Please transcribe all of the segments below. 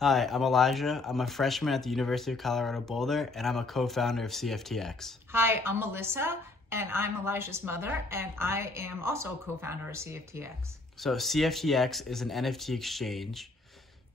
Hi, I'm Elijah. I'm a freshman at the University of Colorado Boulder, and I'm a co-founder of CFTX. Hi, I'm Melissa, and I'm Elijah's mother, and I am also a co-founder of CFTX. So CFTX is an NFT exchange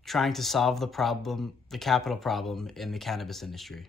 trying to solve the problem, the capital problem in the cannabis industry.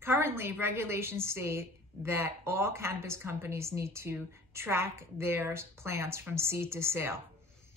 Currently, regulations state that all cannabis companies need to track their plants from seed to sale.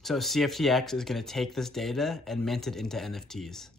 So CFTX is going to take this data and mint it into NFTs.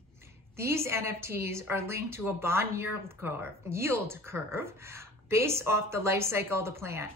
These NFTs are linked to a bond yield curve, yield curve based off the life cycle of the plant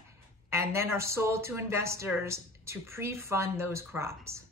and then are sold to investors to pre-fund those crops.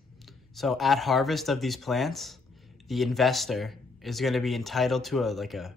So at harvest of these plants, the investor is going to be entitled to a like a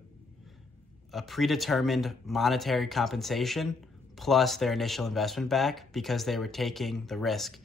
a predetermined monetary compensation plus their initial investment back because they were taking the risk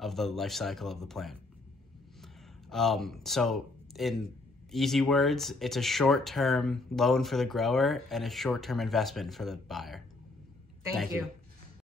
of the life cycle of the plant. Um, so, in easy words, it's a short term loan for the grower and a short term investment for the buyer. Thank, Thank you. you.